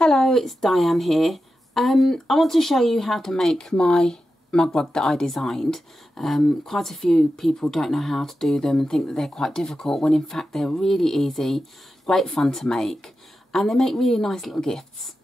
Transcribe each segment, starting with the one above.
Hello, it's Diane here. Um, I want to show you how to make my mug rug that I designed. Um, quite a few people don't know how to do them and think that they're quite difficult when in fact they're really easy, great fun to make and they make really nice little gifts.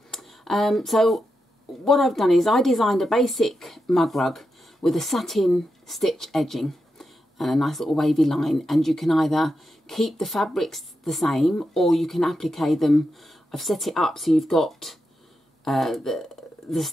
Um, so what I've done is I designed a basic mug rug with a satin stitch edging and a nice little wavy line and you can either keep the fabrics the same or you can applique them. I've set it up so you've got uh, the, the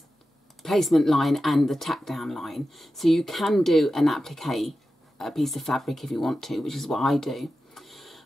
placement line and the tack down line. So you can do an applique a piece of fabric if you want to, which is what I do.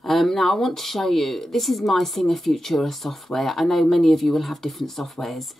Um, now I want to show you, this is my Singer Futura software. I know many of you will have different softwares.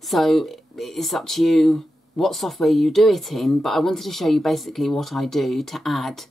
So it's up to you what software you do it in, but I wanted to show you basically what I do to add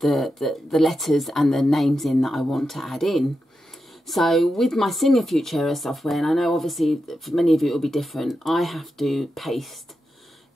the, the, the letters and the names in that I want to add in. So with my Singer Futura software, and I know obviously for many of you it will be different, I have to paste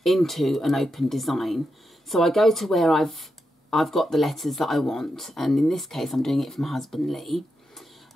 into an open design. So I go to where I've I've got the letters that I want, and in this case I'm doing it for my husband Lee.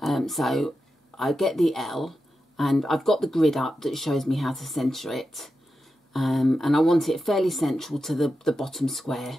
Um, so I get the L, and I've got the grid up that shows me how to centre it. Um, and I want it fairly central to the, the bottom square.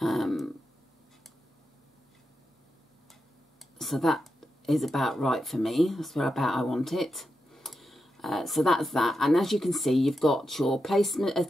Um, so that is about right for me. That's where about I want it. Uh, so that's that. And as you can see, you've got your placement uh,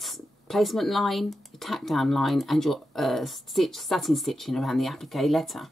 placement line, your tack down line, and your uh, stitch satin stitching around the applique letter.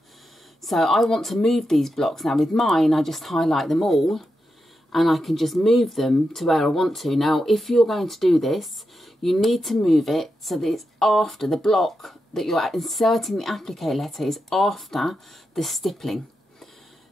So I want to move these blocks. Now with mine, I just highlight them all and I can just move them to where I want to. Now, if you're going to do this, you need to move it so that it's after the block that you're inserting the applique letter is after the stippling.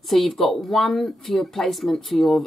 So you've got one for your placement for your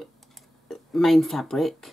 main fabric,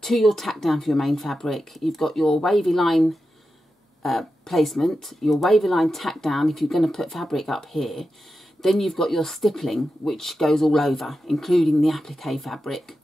to your tack down for your main fabric. You've got your wavy line uh, placement, your wavy line tack down if you're going to put fabric up here. Then you've got your stippling, which goes all over, including the applique fabric.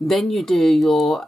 Then you do your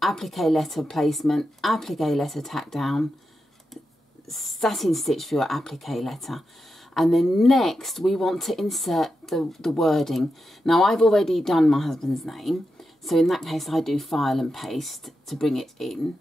applique letter placement, applique letter tack down, satin stitch for your applique letter and then next we want to insert the, the wording. Now I've already done my husband's name, so in that case I do file and paste to bring it in.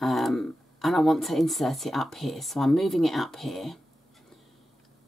Um, and I want to insert it up here, so I'm moving it up here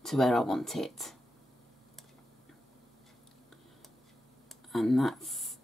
to where I want it. And that's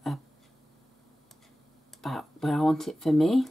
about where I want it for me.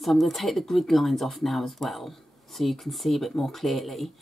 So I'm going to take the grid lines off now as well so you can see a bit more clearly.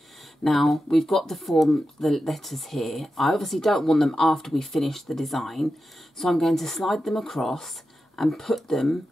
Now we've got the form, the letters here. I obviously don't want them after we finish the design, so I'm going to slide them across and put them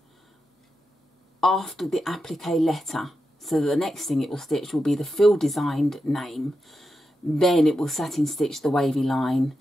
after the applique letter. So the next thing it will stitch will be the fill designed name. Then it will satin stitch the wavy line.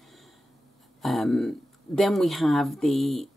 Um, then we have the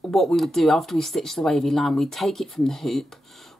what we would do after we stitch the wavy line, we take it from the hoop,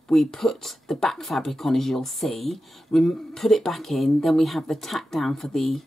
we put the back fabric on as you'll see, we put it back in, then we have the tack down for the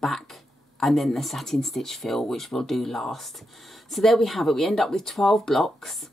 back and then the satin stitch fill which we'll do last. So there we have it, we end up with 12 blocks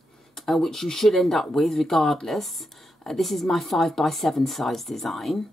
uh, which you should end up with regardless. Uh, this is my 5 by 7 size design.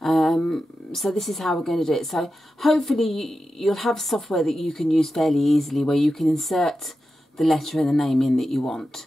Um, so this is how we're going to do it. So hopefully you, you'll have software that you can use fairly easily where you can insert the letter and the name in that you want.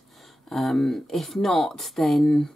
Um, if not, then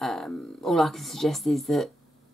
um, all I can suggest is that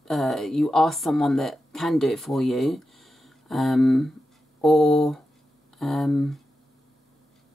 uh, you ask someone that can do it for you, um, or um,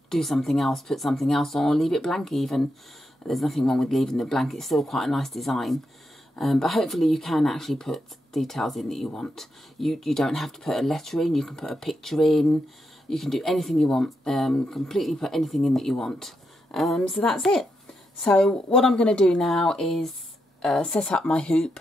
do something else, put something else on, or leave it blank even. There's nothing wrong with leaving the blank, it's still quite a nice design. Um, but hopefully you can actually put details in that you want. You, you don't have to put a letter in, you can put a picture in, you can do anything you want, um, completely put anything in that you want. Um, so that's it. So what I'm going to do now is uh, set up my hoop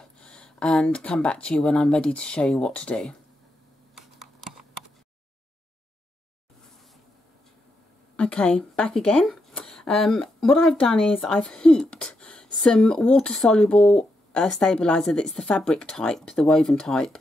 and come back to you when I'm ready to show you what to do. Okay, back again. Um, what I've done is I've hooped some water-soluble uh, stabiliser that's the fabric type, the woven type,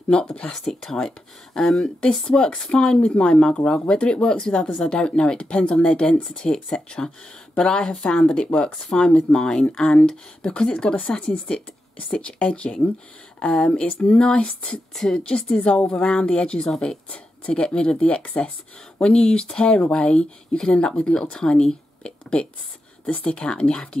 not the plastic type. Um, this works fine with my mug rug. Whether it works with others, I don't know. It depends on their density, etc. But I have found that it works fine with mine. And because it's got a satin stitch, stitch edging, Um, it's nice to, to just dissolve around the edges of it to get rid of the excess. When you use tear away, you can end up with little tiny bit, bits that stick out and you have to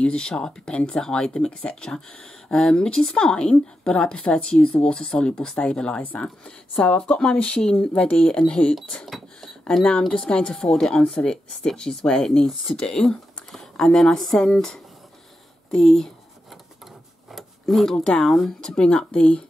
use a sharpie pen to hide them, etc. Um, which is fine, but I prefer to use the water-soluble stabiliser. So I've got my machine ready and hooped, and now I'm just going to fold it on so that it stitches where it needs to do. And then I send the needle down to bring up the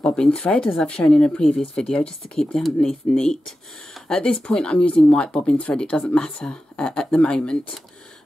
bobbin thread as I've shown in a previous video just to keep the underneath neat. At this point I'm using white bobbin thread, it doesn't matter uh, at the moment.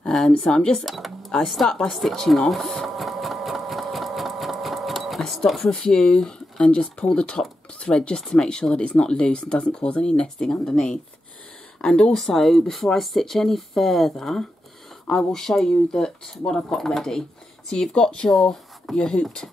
Um, so I'm just, I start by stitching off. I stop for a few and just pull the top thread just to make sure that it's not loose and doesn't cause any nesting underneath. And also, before I stitch any further, I will show you that what I've got ready. So you've got your, your hooped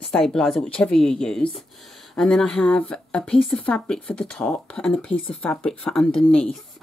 stabiliser, whichever you use. And then I have a piece of fabric for the top and a piece of fabric for underneath.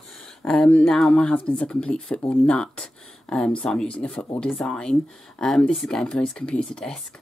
Um, now my husband's a complete football nut, um, so I'm using a football design. Um, this is going for his computer desk.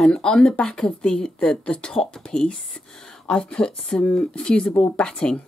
And on the back of the, the, the top piece, I've put some fusible batting,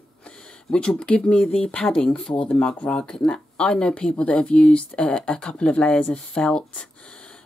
which will give me the padding for the mug rug. Now, I know people that have used a, a couple of layers of felt,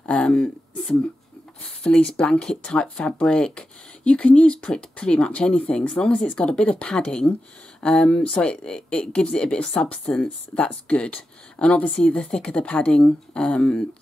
um, some fleece blanket type fabric. You can use pretty, much anything as long as it's got a bit of padding. Um, so it, it gives it a bit of substance. That's good. And obviously, the thicker the padding, um,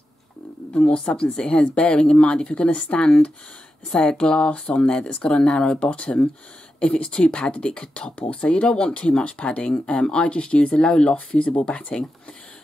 the more substance it has. Bearing in mind, if you're going to stand, say, a glass on there that's got a narrow bottom, if it's too padded, it could topple. So you don't want too much padding. Um, I just use a low loft fusible batting.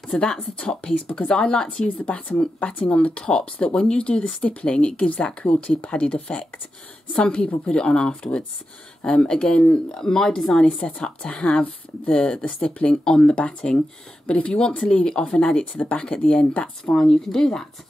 So that's the top piece because I like to use the batting, batting on the top so that when you do the stippling, it gives that quilted padded effect. Some people put it on afterwards. Um, again, my design is set up to have the, the stippling on the batting, but if you want to leave it off and add it to the back at the end, that's fine, you can do that.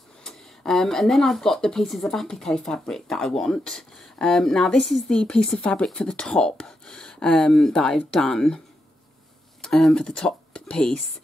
Um, and then I've got the pieces of applique fabric that I want. Um, now this is the piece of fabric for the top um, that I've done um, for the top piece.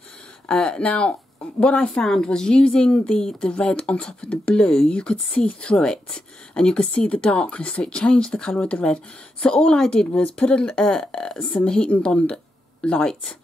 Uh, now, what I found was using the, the red on top of the blue, you could see through it and you could see the darkness, so it changed the colour of the red. So all I did was put a, uh, some heat and bond light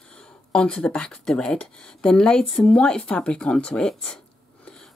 onto the back of the red, then laid some white fabric onto it,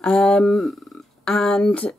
um, and,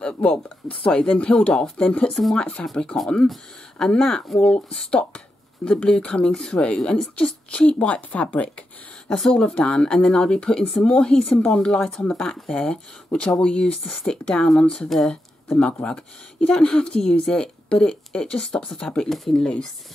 uh, well, sorry, then peeled off, then put some white fabric on, and that will stop the blue coming through. And it's just cheap white fabric. That's all I've done. And then I'll be putting some more Heat and Bond light on the back there, which I will use to stick down onto the, the mug rug. You don't have to use it, but it, it just stops the fabric looking loose.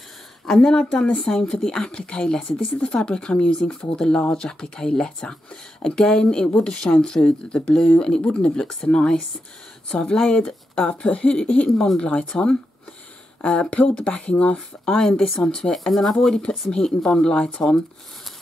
And then I've done the same for the applique letter. This is the fabric I'm using for the large applique letter. Again, it would have shown through the blue and it wouldn't have looked so nice. So I've layered, I've uh, put heat and bond light on, uh, peeled the backing off, ironed this onto it, and then I've already put some heat and bond light on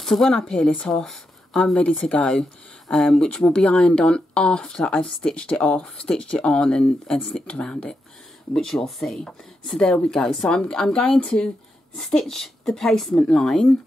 so when I peel it off, I'm ready to go, um, which will be ironed on after I've stitched it off, stitched it on and, and snipped around it, which you'll see. So there we go. So I'm, I'm going to stitch the placement line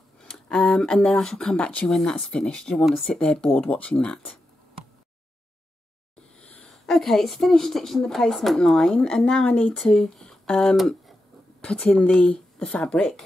um, and then I shall come back to you when that's finished. You'll want to sit there bored watching that. Okay, it's finished stitching the placement line and now I need to um, put in the, the fabric.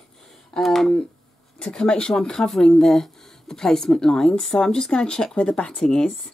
Um, to make sure I'm covering the, the placement lines. So I'm just going to check where the batting is.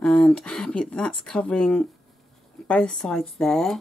And happy that that's covering both sides there.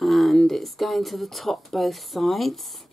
And it's going to the top both sides.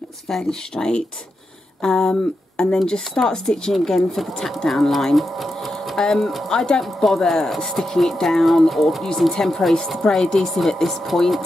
Looks fairly straight. Um, and then just start stitching again for the tack down line. Um, I don't bother sticking it down or using temporary spray adhesive at this point.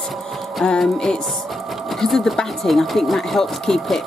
Um, it's because of the batting, I think that helps keep it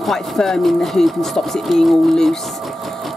quite firm in the hoop and stops it being all loose.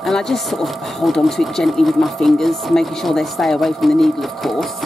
And I just sort of hold on to it gently with my fingers, making sure they stay away from the needle, of course.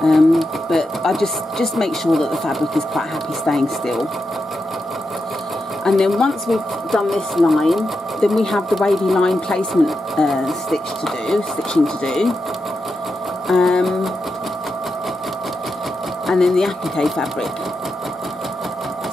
Um, but I just, just make sure that the fabric is quite happy staying still. And then once we've done this line, then we have the wavy line placement uh, stitch to do, stitching to do. Um, and then the applique fabric.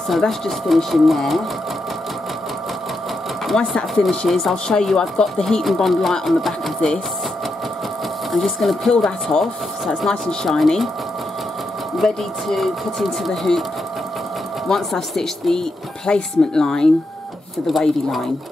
So that's just finishing there. Once that finishes, I'll show you I've got the heat and bond light on the back of this. I'm just going to peel that off so it's nice and shiny. ready to put into the hoop once I've stitched the placement line for the wavy line.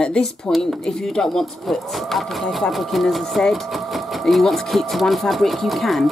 At this point, if you don't want to put applique fabric in, as I said, and you want to keep to one fabric, you can.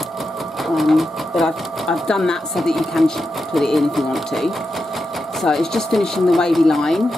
Um, but I've, I've done that so that you can put it in if you want to. So it's just finishing the wavy line.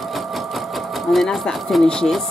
And then as that finishes,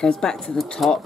goes back to the top,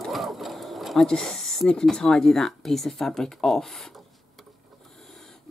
I just snip and tidy that piece of fabric off.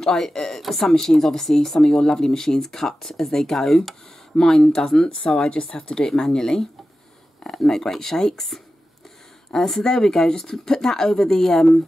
I, uh, some machines, obviously, some of your lovely machines cut as they go. Mine doesn't, so I just have to do it manually. Uh, no great shakes. Uh, so there we go, just put that over the um,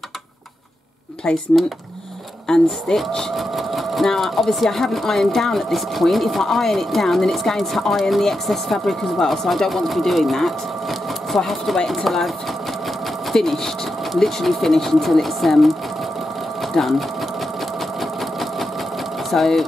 placement and stitch. Now, obviously, I haven't ironed down at this point. If I iron it down, then it's going to iron the excess fabric as well, so I don't want to be doing that. So I have to wait until I've finished, literally finished until it's um, done. So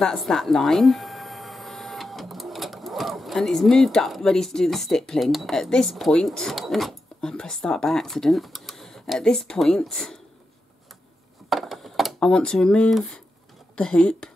that's that line. And it's moved up, ready to do the stippling. At this point, I pressed start by accident. At this point, I want to remove the hoop.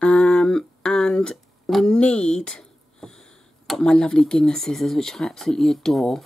Um, and we need, got my lovely Gingher scissors, which I absolutely adore,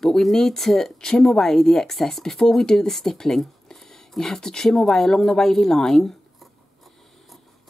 but we need to trim away the excess before we do the stippling you have to trim away along the wavy line.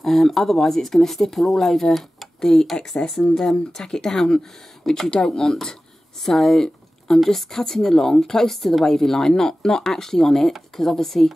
Um, otherwise it's going to stipple all over the excess and um, tack it down which you don't want. So I'm just cutting along close to the wavy line not not actually on it because obviously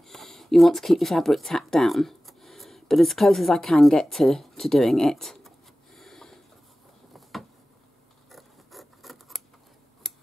you want to keep your fabric tacked down. But as close as I can get to, to doing it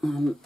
um,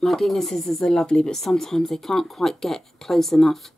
my Gingher scissors are lovely, but sometimes they can't quite get close enough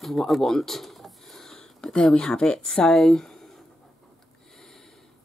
for what I want. But there we have it. So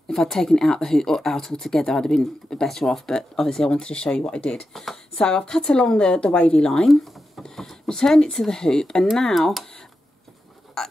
if I'd taken out the hoop out altogether, I'd have been better off. But obviously I wanted to show you what I did. So I've cut along the, the wavy line, returned it to the hoop, and now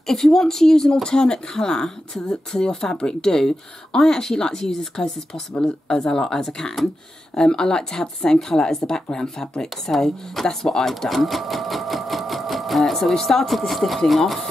if you want to use an alternate colour to the, to your fabric, do. I actually like to use as close as possible as I as I can. Um, I like to have the same colour as the background fabric, so that's what I've done. Uh, so we've started the stippling off,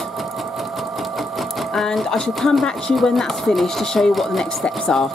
and I shall come back to you when that's finished to show you what the next steps are.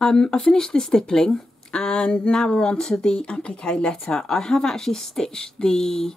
Um, I finished the stippling and now we're on to the applique letter. I have actually stitched the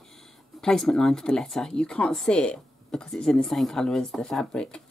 placement line for the letter. You can't see it because it's in the same colour as the fabric.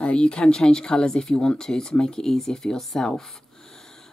Uh, you can change colours if you want to to make it easier for yourself.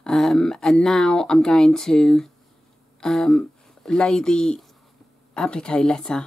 Um, and now I'm going to um, lay the applique letter,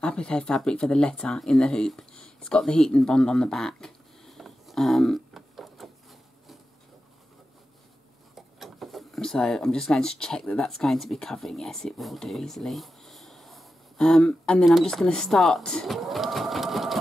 applique fabric for the letter in the hoop. It's got the heat and bond on the back. Um, so I'm just going to check that that's going to be covering. Yes, it will do easily. Um, and then I'm just going to start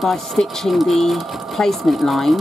by stitching the placement line,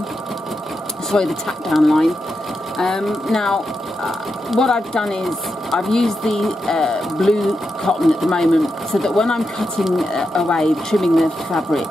sorry, the tack down line. Um, now, uh, what I've done is I've used the uh, blue cotton at the moment so that when I'm cutting uh, away, trimming the fabric,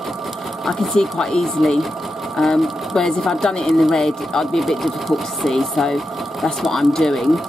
I can see quite easily. Um, whereas if I'd done it in the red, I'd be a bit difficult to see, so that's what I'm doing.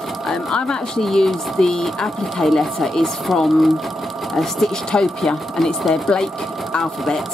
I've actually used the applique letter is from uh, Stitchtopia and it's their Blake alphabet,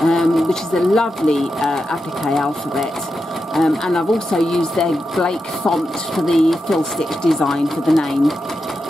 um, which is a lovely uh, applique alphabet. Um, and I've also used their Blake font for the fill stitch design for the name,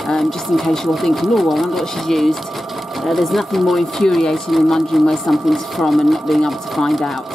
um, just in case you're thinking, oh, I wonder what she's used. Uh, there's nothing more infuriating than wondering where something's from and not being able to find out.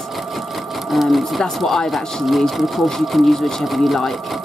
Um, so that's what I've actually used, but of course you can use whichever you like.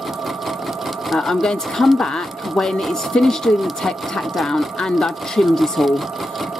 Uh, I'm going to come back when it's finished doing the tack, tack down and I've trimmed it all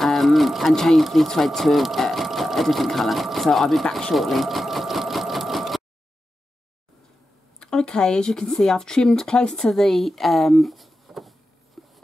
um, and changed the thread to a, a, a different colour. So I'll be back shortly. Okay, as you can see I've trimmed close to the um,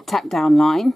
tack down line.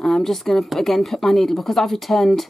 I'm just going to again put my needle because I've returned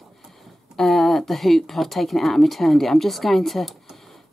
uh, the hoop, I've taken it out and returned it. I'm just going to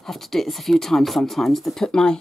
have to do this a few times sometimes to put my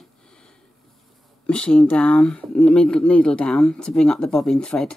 machine down, needle down to bring up the bobbin thread.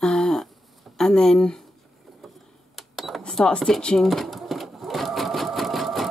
Uh, and then start stitching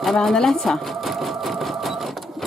around the letter.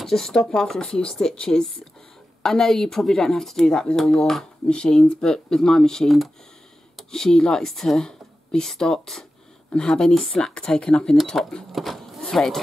Just stop after a few stitches. I know you probably don't have to do that with all your machines, but with my machine, she likes to be stopped and have any slack taken up in the top thread.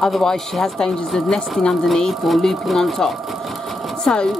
Otherwise she has dangers of nesting underneath or looping on top. So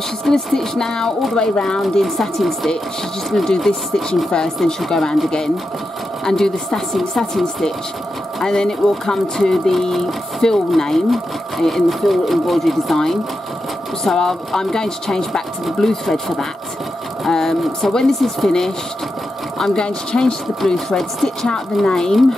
she's going to stitch now all the way around in satin stitch. She's just going to do this stitching first, then she'll go around again and do the satin, satin stitch. And then it will come to the fill name eh, in the fill embroidery design. So i am going to change back to the blue thread for that. Um, so when this is finished, I'm going to change to the blue thread, stitch out the name,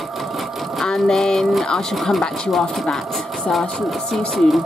and then I shall come back to you after that. So I shall see you soon.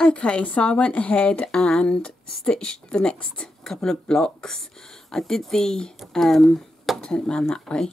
Okay, so I went ahead and stitched the next couple of blocks. I did the, um, turn it around that way,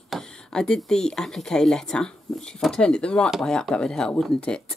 I did the applique letter, which if I turned it the right way up that would help, wouldn't it?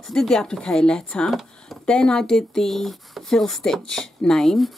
So I did the applique letter, then I did the fill stitch name,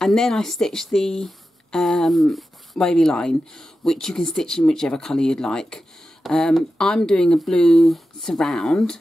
and then I stitched the um, wavy line, which you can stitch in whichever colour you'd like. Um, I'm doing a blue surround,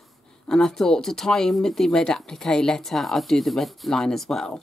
and I thought to tie in with the red applique letter, I'd do the red line as well.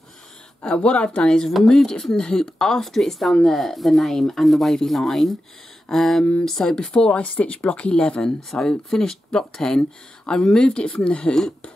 Uh, what I've done is removed it from the hoop after it's done the, the name and the wavy line. Um, so before I stitched block 11, so finished block 10, I removed it from the hoop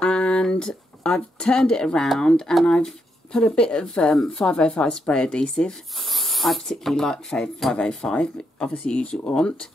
and I've turned it around and I've put a bit of um, 505 spray adhesive. I particularly like 505, obviously you want.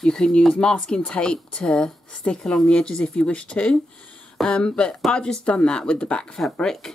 You can use masking tape to stick along the edges if you wish to. Um, but I've just done that with the back fabric.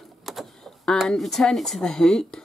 And return it to the hoop.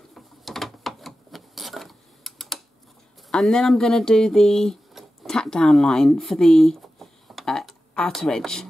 And then I'm going to do the tack down line for the uh, outer edge.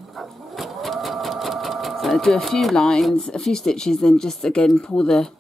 So do a few lines, a few stitches, then just again pull the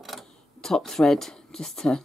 top thread just to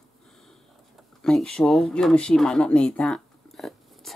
make sure. Your machine might not need that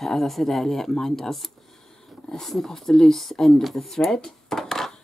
as I said earlier, mine does. Uh, snip off the loose end of the thread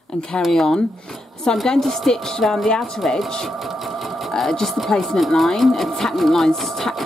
and carry on. So I'm going to stitch around the outer edge, uh, just the placement line, uh, tack lines, tack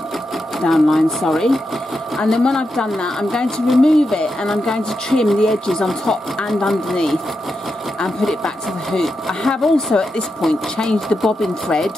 down line, sorry. And then when I've done that, I'm going to remove it and I'm going to trim the edges on top and underneath and put it back to the hoop. I have also at this point changed the bobbin thread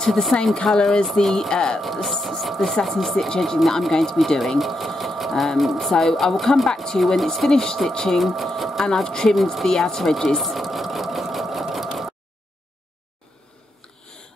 to the same colour as the, uh, the satin stitch edging that I'm going to be doing. Um, so I will come back to you when it's finished stitching and I've trimmed the outer edges.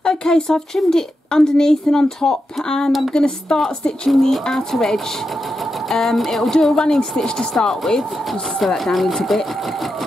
Okay, so I've trimmed it underneath and on top and I'm going to start stitching the outer edge. Um, it will do a running stitch to start with, just slow that down a little bit,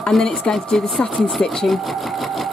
and then it's going to do the satin stitching.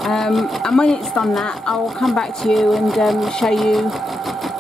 Um, and when it's done that, I will come back to you and um, show you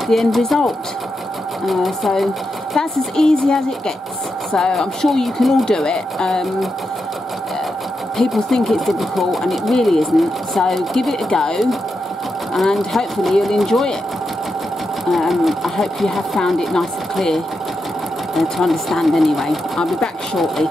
the end result. Uh, so that's as easy as it gets. So I'm sure you can all do it. Um, uh, people think it's difficult and it really isn't. So give it a go and hopefully you'll enjoy it. Um, I hope you have found it nice and clear to understand anyway. I'll be back shortly.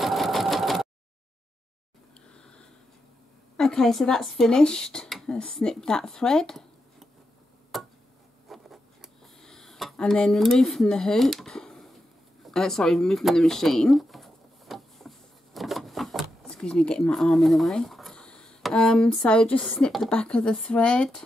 Okay, so that's finished. Let's snip that thread. And then remove from the hoop uh, sorry, remove from the machine. Excuse me, getting my arm in the way. Um, so just snip the back of the thread.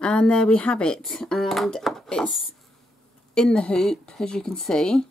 And there we have it. And it's in the hoop, as you can see.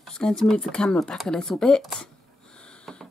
I'm just going to move the camera back a little bit.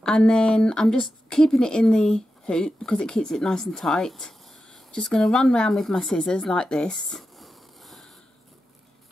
And then I'm just keeping it in the hoop because it keeps it nice and tight. Just going to run around with my scissors like this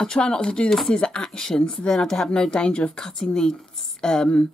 I try not to do the scissor action, so then I'd have no danger of cutting the um,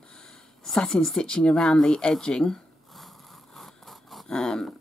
satin stitching around the edging. Um,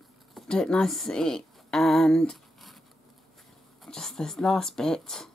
do it nicely, and just this last bit.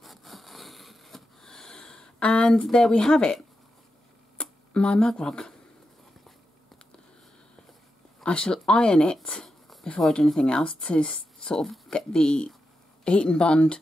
And there we have it, my mug rug. I shall iron it before I do anything else to sort of get the heat and bond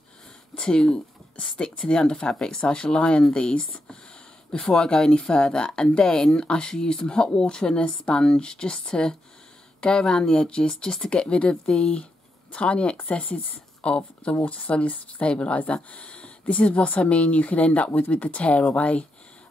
to stick to the under fabric. So I shall iron these before I go any further. And then I shall use some hot water and a sponge just to go around the edges just to get rid of the tiny excesses of the water soluble stabilizer this is what I mean you can end up with with the tear away.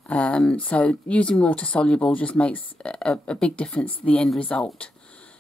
Um, so using water soluble just makes a, a, big difference to the end result.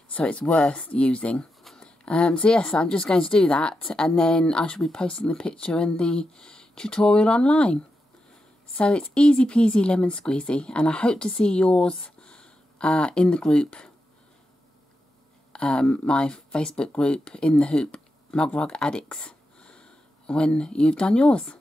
So it's worth using. Um, so yes, I'm just going to do that and then I shall be posting the picture and the tutorial online. So it's easy peasy lemon squeezy and I hope to see yours uh, in the group, um, my Facebook group, In the Hoop, Mug Rug Addicts, when you've done yours.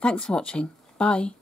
Thanks for watching. Bye.